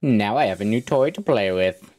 Now I have a new toy to play with.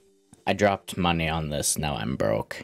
I dropped money on this, now I'm broke.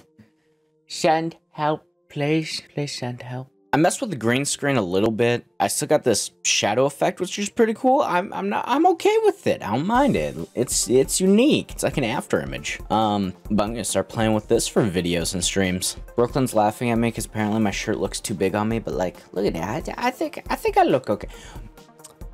Send help, please. Please send help. I messed with the green screen a little bit. I still got this shadow effect, which is pretty cool. I'm I'm not I'm okay with it. I don't mind it. It's it's unique. It's like an after image. Um, but I'm gonna start playing with this for videos and streams. Brooklyn's laughing at me because apparently my shirt looks too big on me. But like, look at that. I, I think I think I look okay.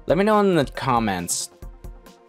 Let me know in the comments.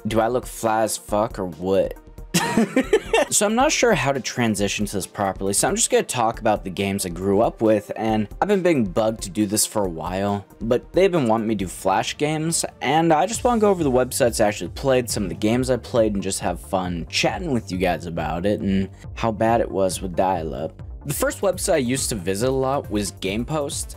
Do I look fly as fuck or what? so I'm not sure how to transition to this properly, so I'm just gonna talk about the games I grew up with, and I've been being bugged to do this for a while, but they've been wanting me to do Flash games, and I just want to go over the websites I actually played, some of the games I played, and just have fun chatting with you guys about it, and how bad it was with dial-up. The first website I used to visit a lot was GamePost,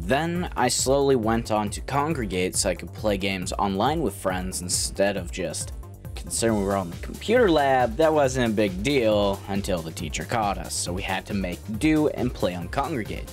then I slowly went on to Kongregate so I could play games online with friends instead of just considering we were on the computer lab, that wasn't a big deal until the teacher caught us, so we had to make do and play on Kongregate.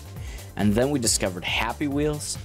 And then we discovered Happy Wheels,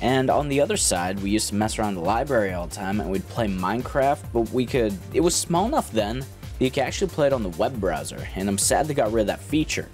and on the other side, we used to mess around the library all the time and we'd play Minecraft, but we could, it was small enough then that you could actually play it on the web browser, and I'm sad they got rid of that feature.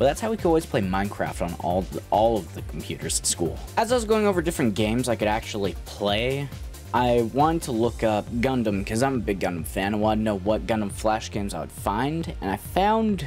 But that's how we could always play Minecraft on all, the, all of the computers at school. As I was going over different games I could actually play, I wanted to look up Gundam because I'm a big Gundam fan. I wanted to know what Gundam Flash games I would find, and I found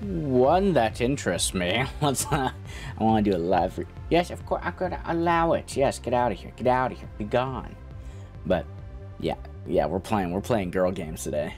one that interests me. Let's. I want to do a live. yes, of course. I could allow it. Yes, get out of here. Get out of here. Be gone. But yeah, yeah, we're playing. We're playing girl games today.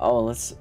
Oh, let's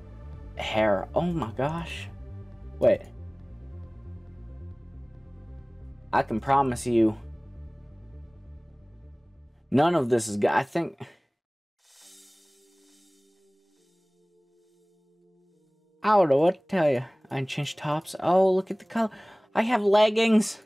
hair. Oh my gosh. Wait. I can promise you None of this is good. I think... I don't know what to tell you. I changed tops. Oh, look at the color. I have leggings.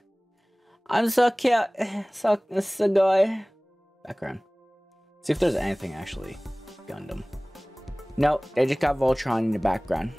I'm so cute. So, so good. Background. See if there's anything actually Gundam. No, they just got Voltron in the background.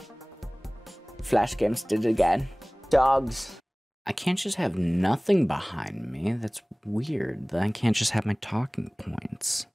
Flash games did it again. Dogs. I can't just have nothing behind me. That's weird. I can't just have my talking points.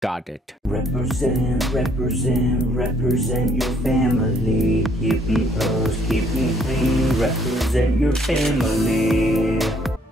Got it. Represent, represent, represent your family. Keep me close, keep me clean. Represent your family.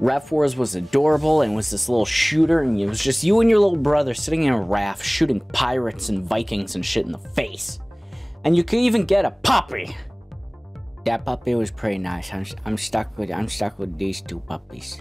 Raft Wars was adorable and was this little shooter, and it was just you and your little brother sitting in a raft shooting pirates and Vikings and shit in the face. And you could even get a puppy. That puppy was pretty nice. I'm, I'm stuck with I'm stuck with these two puppies.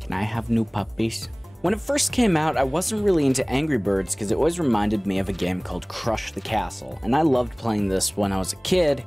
Can I have new puppies? When it first came out, I wasn't really into Angry Birds because it always reminded me of a game called Crush the Castle, and I loved playing this when I was a kid.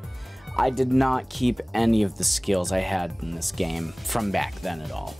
I did not keep any of the skills I had in this game from back then at all.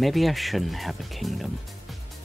Maybe I shouldn't have a kingdom.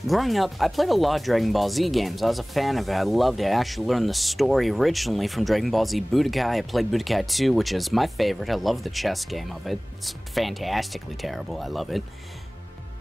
Growing up, I played a lot of Dragon Ball Z games. I was a fan of it. I loved it. I actually learned the story originally from Dragon Ball Z Budokai. I played Budokai 2, which is my favorite. I love the chess game of it. It's fantastically terrible. I love it.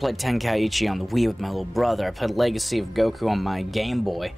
Played Tenkaichi on the Wii with my little brother. I played Legacy of Goku on my Game Boy.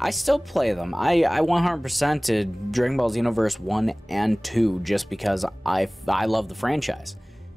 I still play them. I, I 100% to Dragon Ball Xenoverse 1 and 2 just because I, I love the franchise.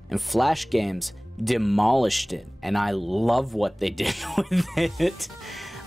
And Flash games demolished it, and I love what they did with it.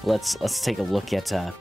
Let's let's take a look at uh,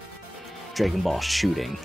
Dragon Ball shooting.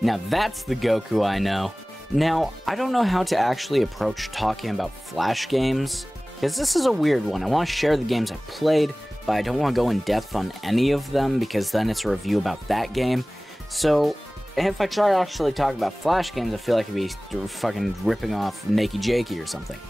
Now that's the Goku I know. Now, I don't know how to actually approach talking about Flash games because this is a weird one. I want to share the games I played, but I don't want to go in depth on any of them because then it's a review about that game. So if I try to actually talk about Flash games, I feel like I'd be fucking ripping off Nakey Jakey or something.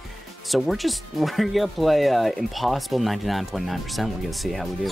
So we're just, we're gonna play uh, Impossible 99.9%. percent we're gonna see how we do.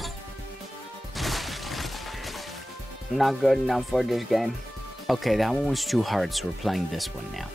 Not good enough for this game. Okay, that one was too hard, so we're playing this one now.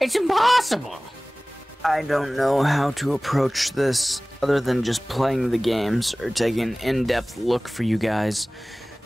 It's impossible! I don't know how to approach this other than just playing the games or taking an in depth look for you guys.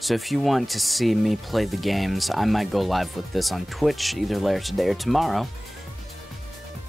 So if you want to see me play the games, I might go live with this on Twitch either later today or tomorrow.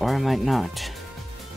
Or I might not.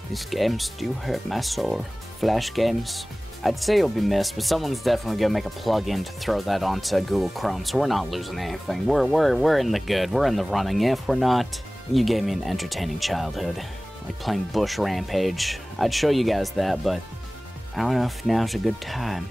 These games do hurt my soul. Flash games. I'd say you'll be missed, but someone's definitely gonna make a plug-in to throw that onto Google Chrome, so we're not losing anything. We're we're we're in the good. We're in the running. If we're not, you gave me an entertaining childhood. Like playing Bush Rampage. I'd show you guys that, but I don't know if now's a good time.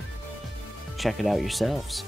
Check it out yourselves.